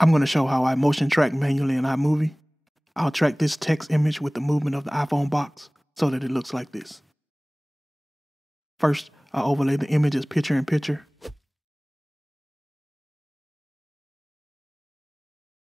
I'm going to show how I motion track manually in iMovie. I'll track this text image with the movement of the iPhone box so that it looks like this. First, I'll overlay the image as picture in picture.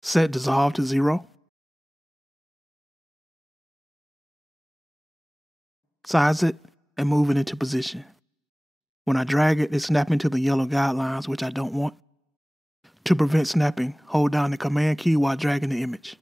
Set dissolve to zero. Size it and move it into position. When I drag it, it snaps into the yellow guidelines, which I don't want. To prevent snapping, hold down the Command key while dragging the image.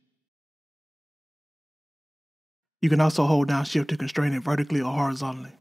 You can also hold down Shift to constrain it vertically or horizontally.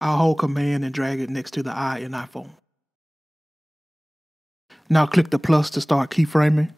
I'll hold Command and drag it next to the eye in iPhone. Now click the plus to start keyframing.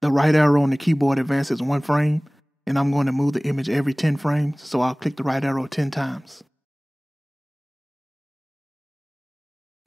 The right arrow on the keyboard advances one frame, and I'm going to move the image every 10 frames, so I'll click the right arrow 10 times.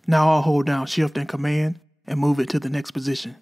Now I'll hold down Shift and Command and move it to the next position.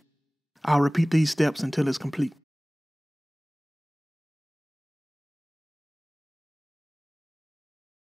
I'll repeat these steps until it's complete.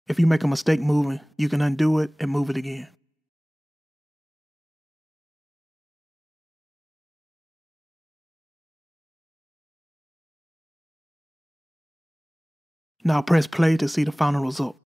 If you make a mistake moving, you can undo it and move it again. Now press play to see the final result.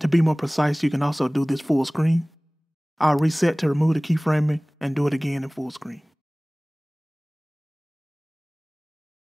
To be more precise, you can also do this full screen. I'll reset to remove the keyframing and do it again in full screen.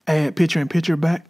Add picture in picture back.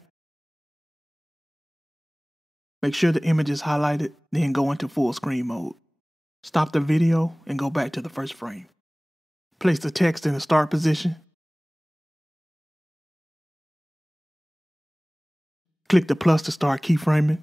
Make sure the image is highlighted, then go into full screen mode. Stop the video and go back to the first frame. Place the text in the start position. Click the plus to start keyframing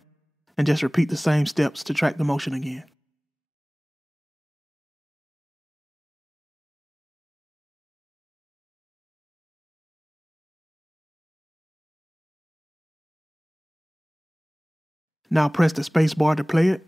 and just repeat the same steps to track the motion again. Now press the spacebar to play it.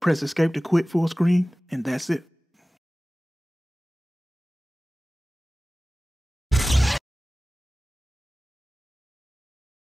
Press escape to quit full screen, and that's it.